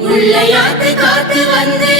முள்ளையாத்து காத்து வந்து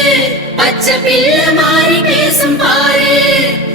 பச்சை பிள்ளை மாறி பேசும் பாரு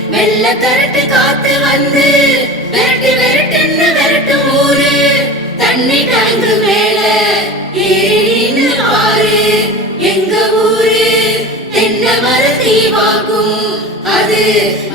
வெள்ள கரட்டு காத்து வந்து விரட்டு விரட்டுன்னு விரட்டும் ஊரு. தண்ணி டேங்கு மேல ஏறின்னு பாரு. எங்க ஊரு? தென்னை மரத்தீ வாக்கும் அது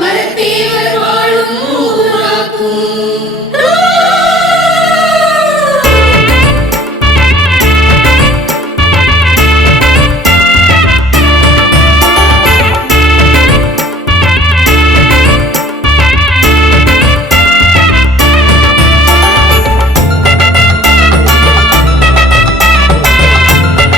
மரத்தேவர்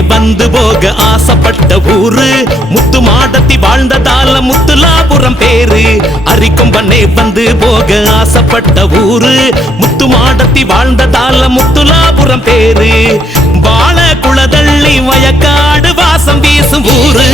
வந்து போக ஆசைப்பட்ட ஊரு. முத்து மாடத்தி வாழ்ந்ததால முத்துலாபுரம் பேரு. அரிக்கும் பண்ணே வந்து போக ஆசைப்பட்ட ஊரு. முத்து மாடத்தி வாழ்ந்ததால முத்துலாபுரம் பேரு. வாழ குளதள்ளி வயக்காடு வாசம் வீசும் ஊரு.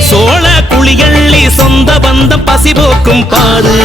சோழ குளியள்ளி சொந்த பந்தம் பசி போக்கும் பாரு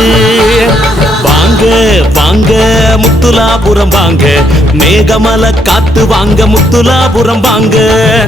வாங்க வாங்க முத்துலாபுரம் வாங்க. மேகமல காத்து வாங்க முத்துலாபுரம் வாங்க.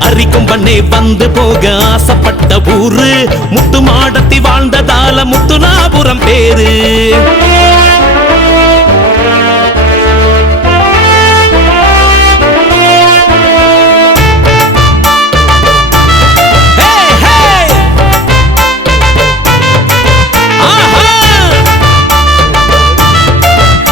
அரிக்கும் பண்ணே வந்து போக ஆசைப்பட்ட ஊரு. முத்து மாடத்தி வாழ்ந்ததால முத்துலாபுரம் பேரு.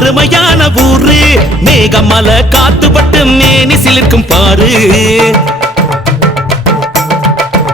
அருமையான ஊரு. மேகமல காத்துப்பட்டு மேனி சிலிர்க்கும் பாரு.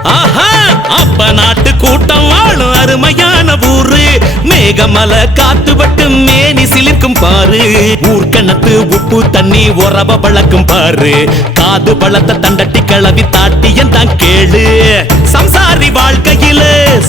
ஆஹா அப்ப நாட்டு கூட்டம் வாழும் அருமையான ஊரு. மேகமல காத்துப்பட்டு மேனி சிலிர்க்கும் பாரு. ஊர்க்கணத்து உப்பு தண்ணி உறவ பழக்கும் பாரு. காது பழத்தை தண்டட்டி கிளவி தாட்டியன் தான் கேளு.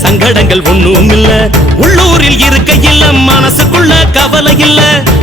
சங்கடங்கள் ஒண்ணும் இல்ல உள்ளூரில் இருக்கையில மனசுக்குள்ள கவலை இல்ல.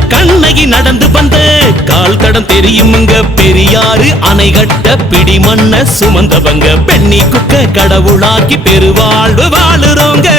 கண்ணகி நடந்து வந்த கால் தடம் தெரியுமுங்க பெரியாறு அணை கட்ட பிடி மண்ண சுமந்தவங்க. பெண்ணி குக்க கடவுளாக்கி பெருவாழ்வு வாழுறோங்க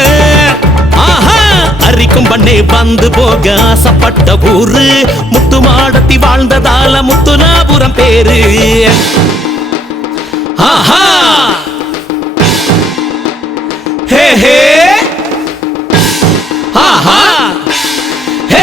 ஆஹா அரிக்கும் பண்ணே வந்து போக ஆசைப்பட்ட ஊரு. முத்து மாடத்தி வாழ்ந்ததால முத்துலாபுரம் பேரு. ஆஹா.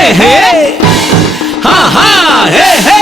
hey, hey, ha ha, hey, hey.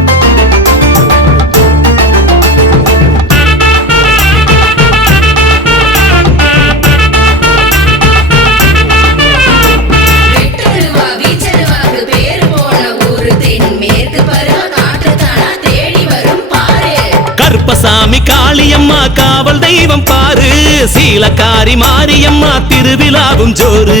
சாமி காளியம்மா காவல் தெய்வம் பாரு. சீலக்காரி மாரியம்மா திருவிழாவும் ஜோறு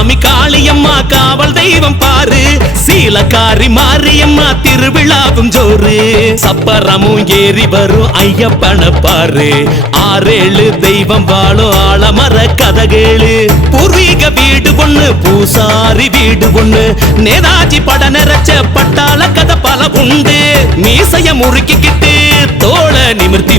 உம், காளியம்மா காவல் தெய்வம் பாரு. சீலக்காரி மாரியம்மா திருவிழாவும் ஜோறு சப்பரமும் ஏறி வரும் ஐயப்பன பாரு. ஆறேழு தெய்வம் வாழும் ஆழமர கதகேளு பூர்வீக வீடு ஒண்ணு பூசாரி வீடு ஒண்ணு. நேதாஜி பட நிறைச்ச பட்டாள கதை பல உண்டு. மீசைய முறுக்கிக்கிட்டு தோள நிமிர்த்தி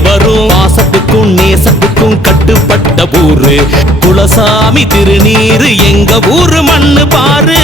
வரும். வாசத்துக்கும் நேசத்துக்கும் கட்டு பட்ட ஊரு. குலசாமி திருநீரு எங்க ஊரு மண்ணு பாரு.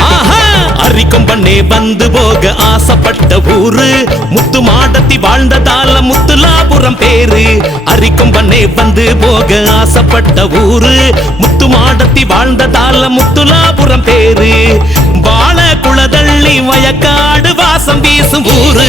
ஆஹா அரிக்கும் பண்ணே வந்து போக ஆசைப்பட்ட ஊரு. முத்து மாடத்தி வாழ்ந்ததால முத்துலாபுரம் பேரு. அரிக்கும் பண்ணே வந்து போக ஆசைப்பட்ட ஊரு. முத்து மாடத்தி வாழ்ந்ததால முத்துலாபுரம் பேரு. வாழ குளதள்ளி வயக்காடு வாசம் வீசும் ஊரு.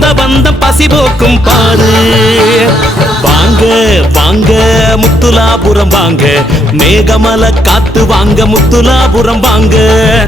சொந்த பந்தம் பசி போக்கும் பாரு வாங்க வாங்க முத்துலாபுரம் வாங்க. மேகமல காத்து வாங்க முத்துலாபுரம் வாங்க.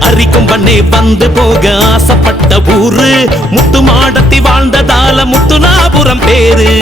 அரிக்கும் கடிக்கும் பண்ணே வந்து போக ஆசைப்பட்ட ஊரு. முத்து மாடத்தி வாழ்ந்ததால முத்துலாபுரம் பேரு.